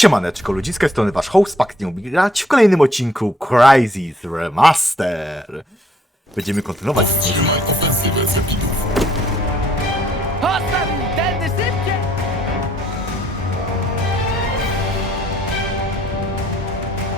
Siemaneczko ludziska, z strony wasz host, Pak nie grać w kolejnym odcinku Crysis Remaster. Będziemy kontynuować.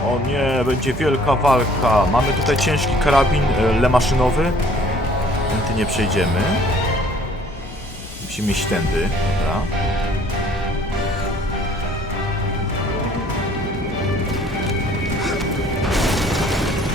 O nie, będzie wielka walka. Mamy tutaj ciężki karabin e, lemaszynowy. Tędy nie przejdziemy. Musimy iść tędy, dobra.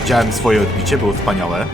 Widziałem swoje odbicie, było wspaniałe.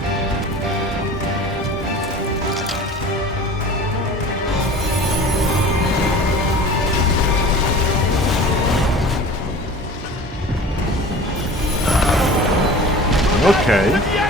Okej. Odsunąć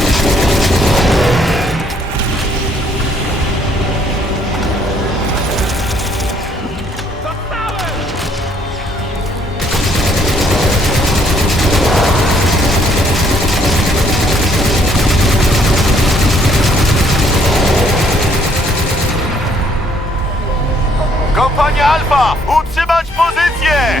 Utrzymać pozycję!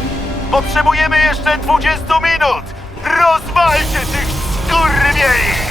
Potrzebujemy jeszcze 20 minut! Rozwalcie tych skurwieli!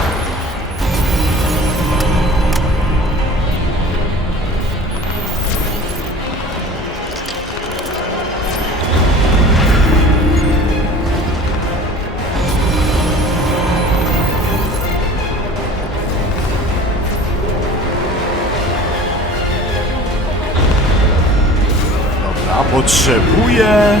Potrzebuję...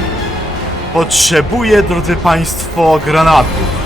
Potrzebuję, drodzy państwo, granatów.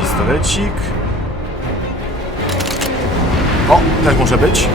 Pistolecik. O, też może być.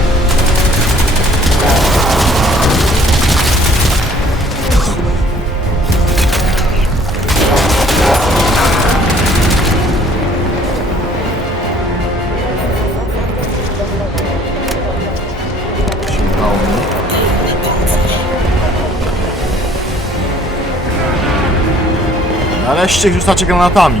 12 rzucacie granatami.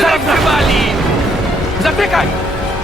Się wali! Zaczekaj!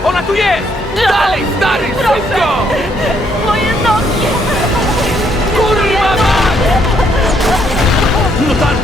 Ona tu jest! Dalej, stary, szybko! Moje nogi! Kurwa mać! No tak!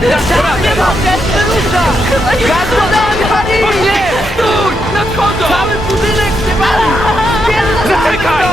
Teraz, teraz, Nie mogę! Rusza! Chyba nie O nie! Stój! Nadchodzą! Cały budynek się wali! Zaczekaj!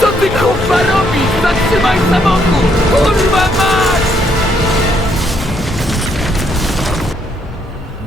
Co ty kurwa robisz? Zatrzymaj samochód! Kurwa mać!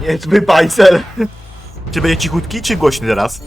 Niezły bajsel. Czy będzie cichutki, czy głośny teraz?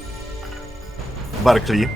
Barkley.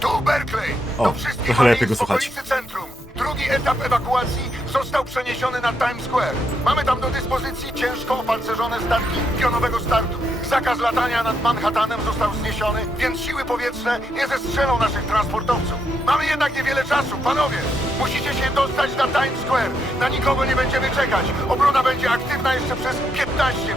Tu Berkeley! O, Do wszystkich trochę lepiej go w słuchać. okolicy centrum. Drugi etap ewakuacji został przeniesiony na Times Square. Mamy tam do dyspozycji ciężko opancerzone statki pionowego startu. Zakaz latania nad Manhattanem został zniesiony, więc siły powietrzne nie zestrzelą naszych transportowców. Mamy jednak niewiele czasu, panowie! Musicie się dostać na Times Square. Na nikogo nie będziemy czekać. Obrona będzie aktywna jeszcze przez 15,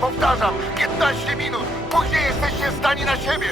powtarzam, 15 minut. Później jesteście zdani na siebie.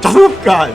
Czasówka!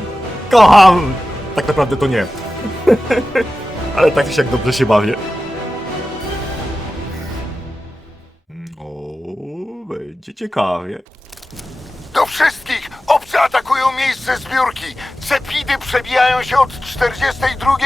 Kocham! Tak naprawdę to nie. Ale tak czy siak dobrze się bawię. O, będzie ciekawie. Do wszystkich! Obcy atakują miejsce zbiórki! Cepidy przebijają się od 42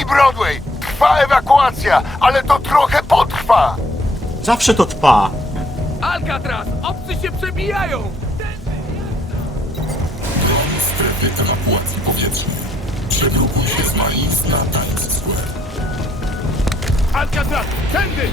i Broadway. Trwa ewakuacja, ale to trochę potrwa! Zawsze to trwa. Alcatraz! Obcy się przebijają! strefy ewakuacji powietrznej. Przegrupuj się z Marines na Times Square. Alcatraz! Tędy!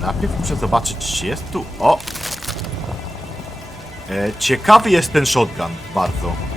Najpierw muszę zobaczyć, czy jest tu... O! E, ciekawy jest ten shotgun, bardzo.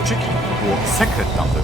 Kluczyki. Było sekret tam był.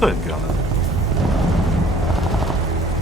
Co jest grane?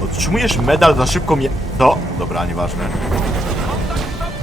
Otrzymujesz medal za szybką je... Co? Dobra, nieważne.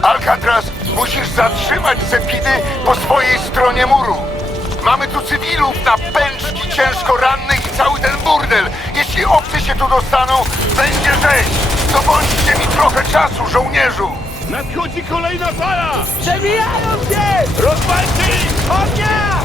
Alcatraz, musisz zatrzymać Cepidy po swojej stronie muru! Mamy tu cywilów na pęczki ciężko rannych i cały ten burdel! Jeśli obcy się tu dostaną, będzie rzeź! Dobądźcie mi trochę czasu, żołnierzu! Nadchodzi kolejna fala! Przebijają się! Rozwalcie ich! Ognia!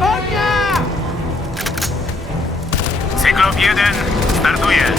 Ognia! Cyklop 1 startuje.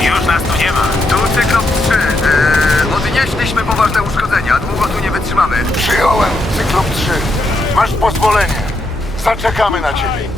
Już nas tu nie ma. Tu Cyklop 3. Eee, odnieśliśmy poważne uszkodzenia. Długo tu nie wytrzymamy. Przyjąłem, Cyklop 3. Masz pozwolenie. Zaczekamy na ciebie.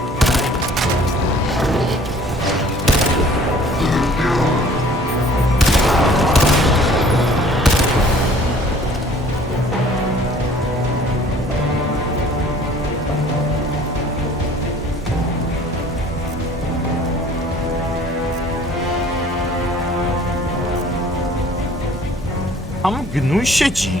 Gnój siedzi.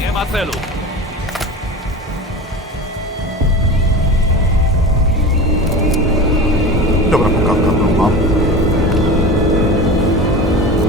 Nie ma celu. Dobra, którą mam.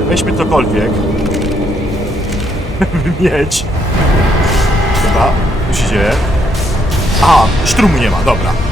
Weźmy cokolwiek. Mieć. Dobra, tu się dzieje. A, sztrumu nie ma, dobra.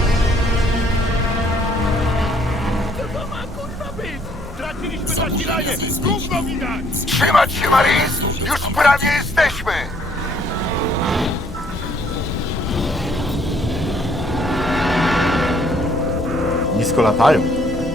Latają.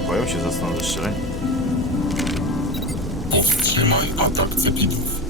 Boją się zostaną zestrzeleni. Powstrzymaj atak cepidów.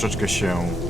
Troszeczkę się...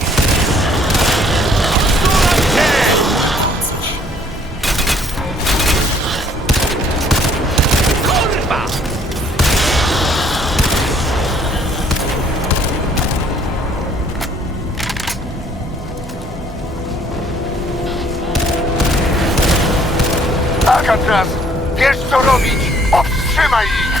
Alcatraz, wiesz co robić! Powstrzymaj ich!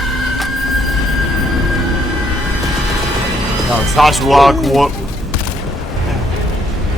Zaszła kło...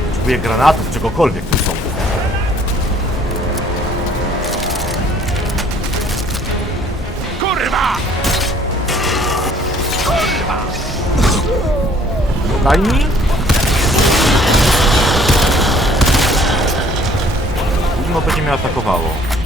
Potrzebuję granatów, czegokolwiek tu są. Kurwa! Kurwa! Daj mi? No będzie mnie atakowało.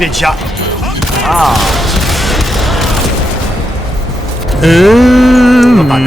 Wiedzia... A. No tak.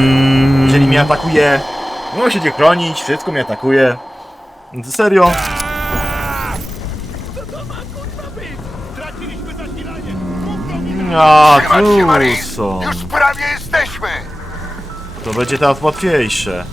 Jeżeli mnie atakuje... No się nie chronić, wszystko mnie atakuje. No to serio? A, są. Już prawie jesteśmy! To będzie teraz łatwiejsze.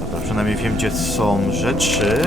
Dobra, przynajmniej wiem, gdzie są rzeczy.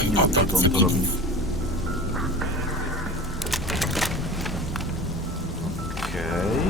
Powstrzymaj atak Co on to robi? Okej.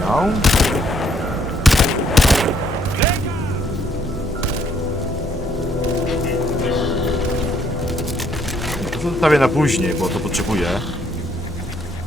Miał. To zostawię na później, bo to potrzebuję.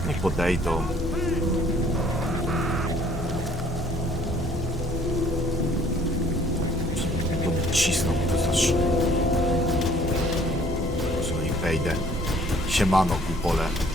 Niech podejdą. Wejdę. Siemano, kupole.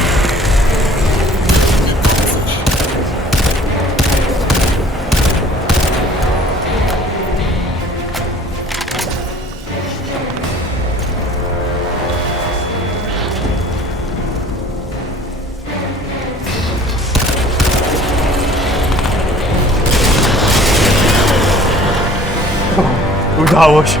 Udało się.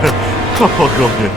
O bogowie.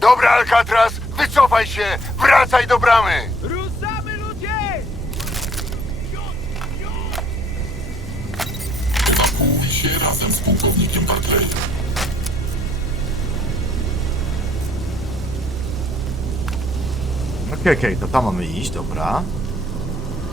Dobra, Alcatraz, wycofaj się! Wracaj do bramy! Ruszamy ludzie! Ewakuuj się razem z pułkownikiem Barclayem. Okej, okej, to tam mamy iść, dobra.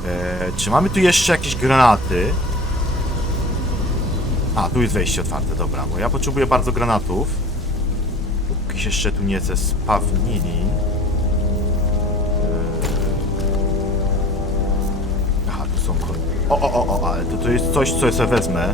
Eee, czy mamy tu jeszcze jakieś granaty? A, tu jest wejście otwarte, dobra, bo ja potrzebuję bardzo granatów. Póki się jeszcze tu nie zespawnili. Eee... Aha, tu są kolejne. O, o, o, o, ale to, to jest coś, co ja sobie wezmę.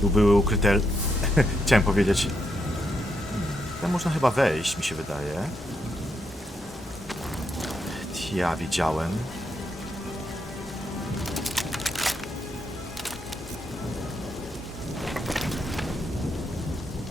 Tu były ukryte... Chciałem powiedzieć... Tam można chyba wejść, mi się wydaje. Ja wiedziałem.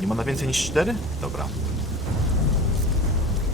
Nie ma na więcej niż 4? Dobra.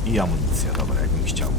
I amunicja, dobra, jakbym chciał.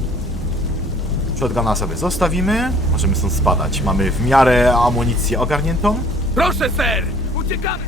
Shotguna sobie zostawimy. Możemy stąd spadać. Mamy w miarę amunicję ogarniętą. Proszę, ser! Uciekamy!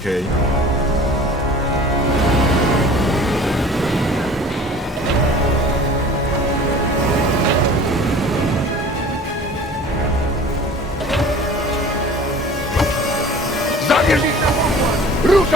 Okej. Zabierz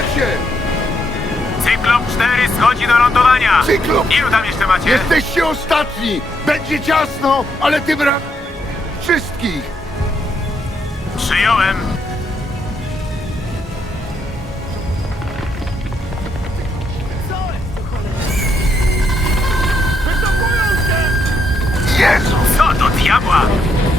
Ruszać się! Cyklop 4 Podchodzi do lądowania! Cyklop! Ilu tam jeszcze macie? Jesteście ostatni! Będzie ciasno, ale tym razem wszystkich! Przyjąłem.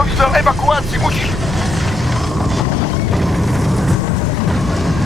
Gotowi do ewakuacji! Musisz...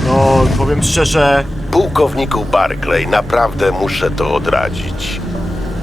No, powiem szczerze, Pułkowniku Barclay, naprawdę muszę to odradzić.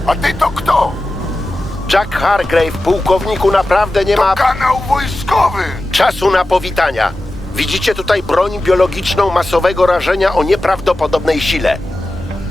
A ty to kto? Jack Hargrave, pułkowniku, naprawdę nie To ma kanał wojskowy! czasu na powitania. Widzicie tutaj broń biologiczną masowego rażenia o nieprawdopodobnej sile.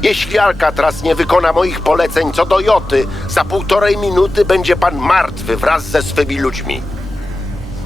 Jeśli Alcatraz nie wykona moich poleceń co do Joty, za półtorej minuty będzie pan martwy wraz ze swymi ludźmi.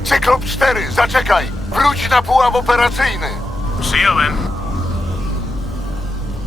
Cyklop 4, zaczekaj! Wróć na pułap operacyjny! Przyjąłem.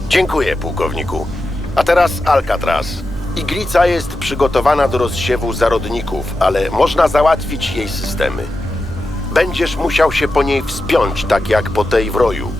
Dziękuję, pułkowniku. A teraz Alcatraz. Iglica jest przygotowana do rozsiewu zarodników, ale można załatwić jej systemy. Będziesz musiał się po niej wspiąć, tak jak po tej w roju.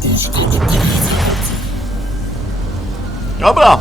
Garnicę. Dobra.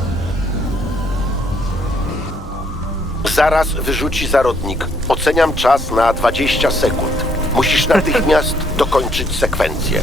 Zaraz wyrzuci zarodnik. Oceniam czas na 20 sekund. Musisz natychmiast dokończyć sekwencję.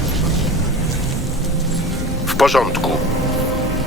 W porządku.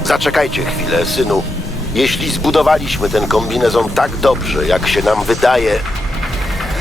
Zaczekajcie chwilę, synu. Jeśli zbudowaliśmy ten kombinezon tak dobrze, jak się nam wydaje,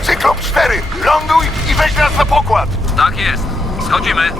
Cyklop 4, ląduj i weź nas na pokład! Tak jest. Schodzimy.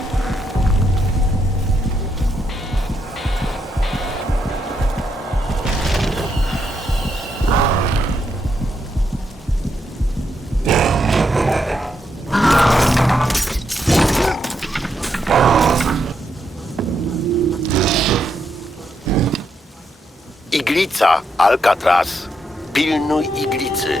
Iglica, Alcatraz, pilnuj iglicy.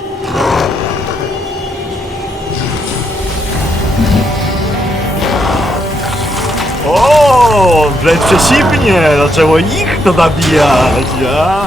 O, wręcz przeciwnie, zaczęło ich to nabijać. Ja.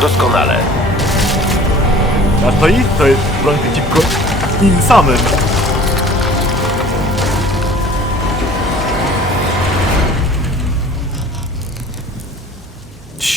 Doskonale. A to ich to jest broń przeciwko im samym.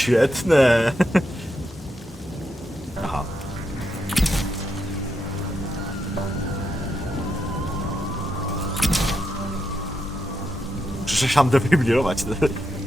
Świetne. Aha. Sam defibrylować.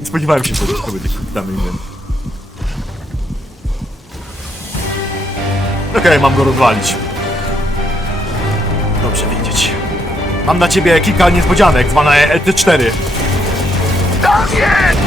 Nie spodziewałem się, że to będzie damy innym. Okej, mam go rozwalić. Dobrze wiedzieć. Mam dla ciebie kilka niespodzianek, zwane ET4. Tam jest!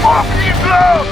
Myślałem,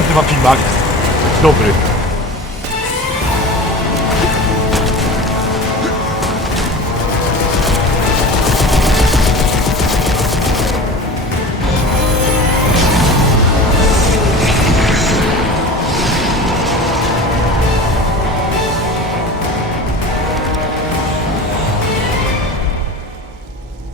że mam filmak. Dobry.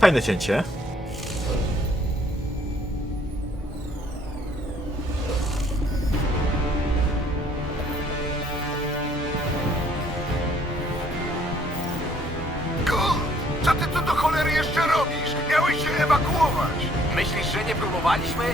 Fajne cięcie. Co ty tu do cholery jeszcze robisz? Miałeś się ewakuować! Myślisz, że nie próbowaliśmy?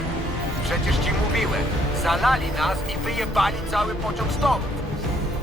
Przecież ci mówiłem. Zalali nas i wyjebali cały pociąg stąd.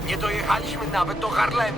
Nie dojechaliśmy nawet do Harlemu.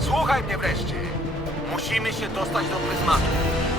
Słuchaj mnie wreszcie. Musimy się dostać do pryzmatu.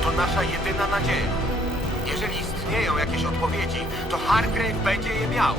To nasza jedyna nadzieja. Jeżeli istnieją jakieś odpowiedzi, to Hargrave będzie je miał.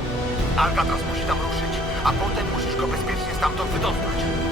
Alcatraz musi tam ruszyć, a potem musisz go bezpiecznie stamtąd wydostać.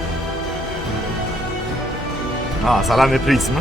A, zalany pryzm.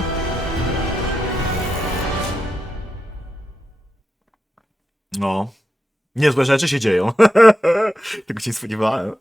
No. Niezłe rzeczy się dzieją. Tego się nie spodziewałem.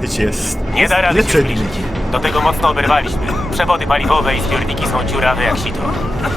Wiecie, jest... Nie da rady się zbliżyć. Do tego mocno oberwaliśmy. Przewody paliwowe i zbiorniki są dziurawe jak sito.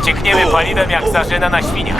Ciekniemy paliwem jak zarzyna na świnia.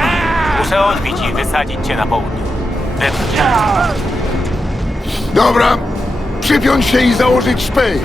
Muszę odbić i wysadzić cię na południu. Dobra, przypiąć się i założyć szpej.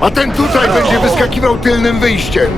A ten tutaj będzie wyskakiwał tylnym wyjściem.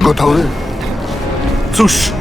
Gotowy? Cóż,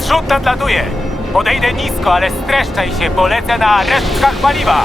Zrzut nadlatuje! Podejdę nisko, ale streszczaj się, bo lecę na resztkach paliwa!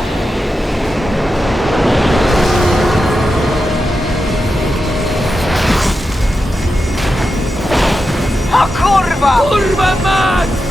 O kurwa! Kurwa mać!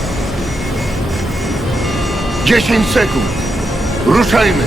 10 sekund. Ruszajmy.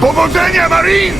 Powodzenia, Marine!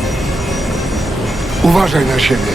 Uważaj na siebie.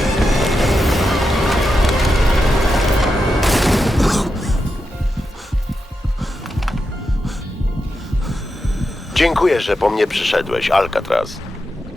Dziękuję, że po mnie przyszedłeś, Alcatraz.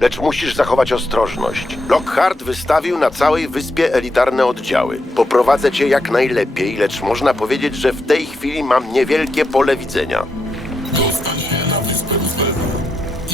Lecz musisz zachować ostrożność. Lockhart wystawił na całej wyspie elitarne oddziały. Poprowadzę cię jak najlepiej, lecz można powiedzieć, że w tej chwili mam niewielkie pole widzenia. Dostań się na wyspę Roosevelta.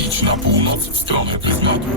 Idź na północ w stronę Pryzmatu.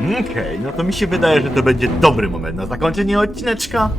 Okej, no to mi się wydaje, że to będzie dobry moment na zakończenie odcineczka.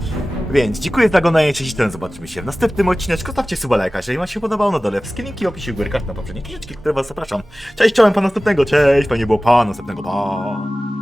Więc dziękuję za oglądanie, cześć, ten zobaczymy się w następnym odcineczku. Stawcie suba lajka, jeżeli wam się podobało, na dole wszystkie linki w opisie górkach na poprzednie książki, które was zapraszam. Cześć, czołem, pa następnego, cześć, fajnie było, pa następnego, pa.